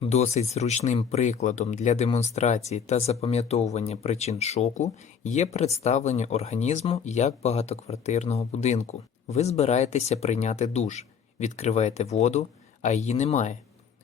Досить зручним прикладом для демонстрації та запам'ятовування причин шоку є представлення організму як багатоквартирного будинку. Ви збираєтеся прийняти душ, відкриваєте воду, а її немає.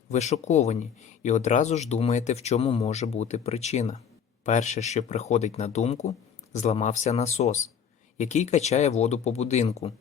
Ви шоковані і одразу ж думаєте, в чому може бути причина. Перше, що приходить на думку, зламався насос, який качає воду по будинку.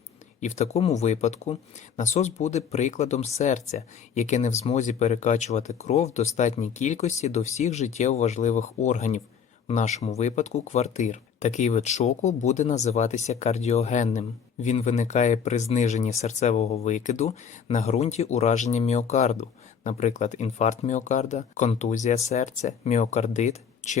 І в такому випадку насос буде прикладом серця, яке не в змозі перекачувати кров в достатній кількості до всіх життєво важливих органів, в нашому випадку квартир. Такий вид шоку буде називатися кардіогенним. Він виникає при зниженні серцевого викиду на ґрунті ураження міокарду, наприклад, інфаркт міокарда, контузія серця, міокардит чи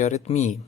аритмії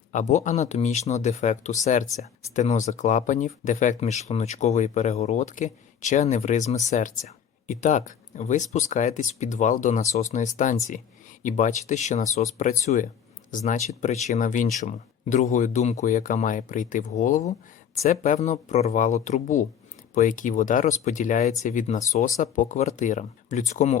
або анатомічного дефекту серця, стеноза клапанів, дефект міжшлуночкової перегородки чи аневризми серця. І так, ви спускаєтесь в підвал до насосної станції і бачите, що насос працює, значить причина в іншому. Другою думкою, яка має прийти в голову, це певно прорвало трубу, по якій вода розподіляється від насоса по квартирам. В людському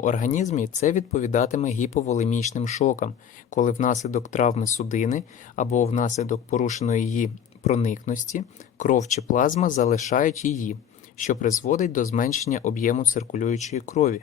організмі це відповідатиме гіповолемічним шокам, коли внаслідок травми судини або внаслідок порушеної її проникності кров чи плазма залишають її, що призводить до зменшення об'єму циркулюючої крові.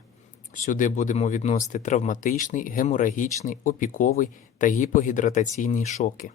Сюди будемо відносити травматичний, геморагічний, опіковий та гіпогідратаційний шоки.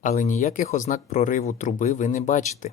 Але ніяких ознак прориву труби ви не бачите,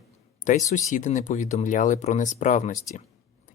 та й сусіди не повідомляли про несправності.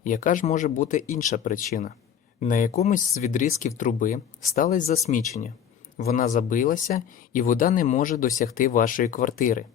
Яка ж може бути інша причина? На якомусь з відрізків труби сталося засмічення, вона забилася і вода не може досягти вашої квартири.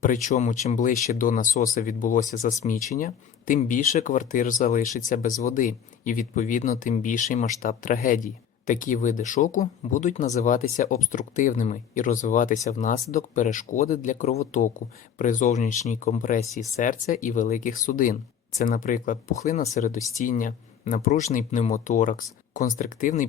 Причому, чим ближче до насоса відбулося засмічення, тим більше квартир залишиться без води, і відповідно тим більший масштаб трагедії. Такі види шоку будуть називатися обструктивними і розвиватися внаслідок перешкоди для кровотоку при зовнішній компресії серця і великих судин. Це, наприклад, пухлина середостіння, напружений пневмоторакс, констриктивний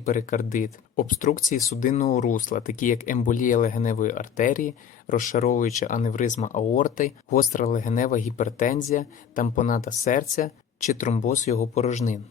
перикардит, обструкції судинного русла, такі як емболія легеневої артерії, розшаровуюча аневризма аорти, гостра легенева гіпертензія, тампоната серця чи тромбоз його порожнин.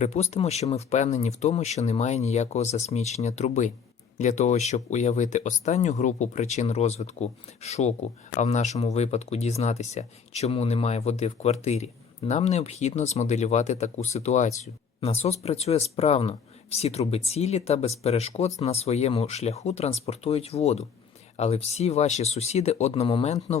Припустимо, що ми впевнені в тому, що немає ніякого засмічення труби. Для того, щоб уявити останню групу причин розвитку шоку, а в нашому випадку дізнатися, чому немає води в квартирі, нам необхідно змоделювати таку ситуацію. Насос працює справно, всі труби цілі та без перешкод на своєму шляху транспортують воду, але всі ваші сусіди одномоментно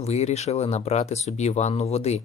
вирішили набрати собі ванну води.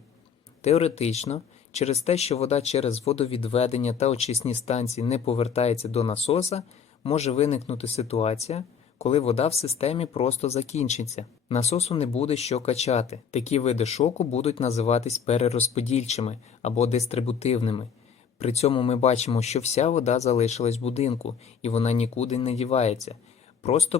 Теоретично, через те, що вода через водовідведення та очисні станції не повертається до насоса, може виникнути ситуація, коли вода в системі просто закінчиться. Насосу не буде що качати. Такі види шоку будуть називатись перерозподільчими або дистрибутивними. При цьому ми бачимо, що вся вода залишилась в будинку і вона нікуди не дівається, просто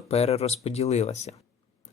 перерозподілилася.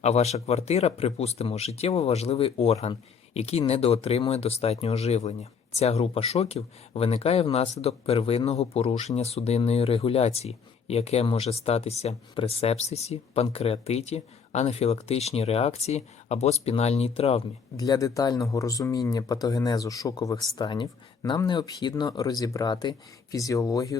А ваша квартира, припустимо, життєво важливий орган, який недоотримує достатнього живлення. Ця група шоків виникає внаслідок первинного порушення судинної регуляції, яке може статися при сепсисі, панкреатиті, анафілактичній реакції або спінальній травмі. Для детального розуміння патогенезу шокових станів нам необхідно розібрати фізіологію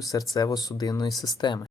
серцево-судинної системи.